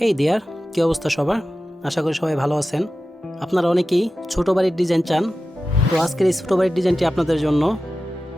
হেই দিয়ার কী অবস্থা সবার? আশা করি সবাই ভালো আছেন। আপনারা অনেকেই ছোটো বাড়ির ডিজাইন চান। তো আজকের এই ছোটো বাড়ির ডিজাইনটি আপনাদের জন্য।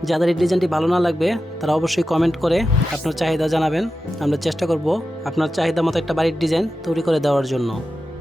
যাদের এই ডিজাইনটি ভালো না লাগবে, তারা অবশ্যই কমেন্ট করে আপনার চাহিদা জানাবেন। আমরা চেষ্টা করব আপনার চাহিদা মতো একটা বাড়ির ডিজাইন তৈরি করে দেওয়ার জন্য।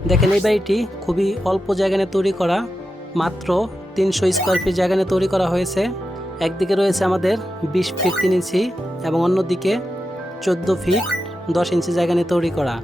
দেখেন এই বাড়িটি খুবই অল্প জায়গা নিয়ে তৈরি করা। মাত্র তিনশো স্কোয়ার ফিট জায়গা নিয়ে তৈরি করা হয়েছে। একদিকে রয়েছে আমাদের বিশ ফিট তিন ইঞ্চি এবং অন্যদিকে চোদ্দ ফিট দশ ইঞ্চি জায়গা নিয়ে তৈরি করা।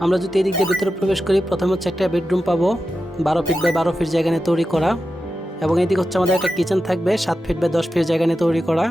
আমরা যদি এদিক দিয়ে ভিতরে প্রবেশ করি, প্রথমে হচ্ছে একটা বেডরুম পাবো। বারো ফিট বাই বারো ফিট জায়গা নিয়ে তৈরি করা। এবং এদিক হচ্ছে আমাদের একটা কিচেন থাকবে, সাত ফিট বাই দশ ফিট জায়গা নিয়ে তৈরি করা।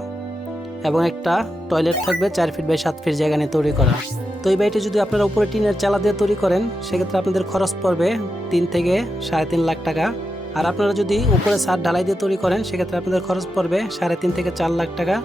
এবং একটা টয়লেট থাকবে, চার ফিট বাই সাত ফিট জায়গা নিয়ে তৈরি করা। তো এই বাড়িটি যদি আপনারা উপরে টিনের চালা দিয়ে তৈরি করেন, সেক্ষেত্রে আপনাদের খরচ পড়বে তিন থেকে সাড়ে তিন লাখ টাকা। আর আপনারা যদি উপরে ছাদ ঢালাই দিয়ে তৈরি করেন, সেক্ষেত্রে আপনাদের খরচ পড়বে সাড়ে তিন থেকে চার লাখ টাকা।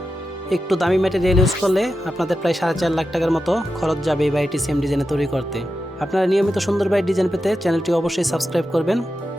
একটু দামি ম্যাটেরিয়াল ইউজ করলে আপনাদের প্রায় সাড়ে চার লাখ টাকার মতো খরচ যাবে এই বাড়িটি সেম ডিজাইনে তৈরি করতে। আপনারা নিয়মিত সুন্দর বাড়ির ডিজাইন পেতে চ্যানেলটি অবশ্যই সাবস্ক্রাইব করবেন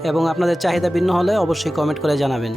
এবং আপনাদের চাহিদা ভিন্ন হলে অবশ্যই কমেন্ট করে জানাবেন।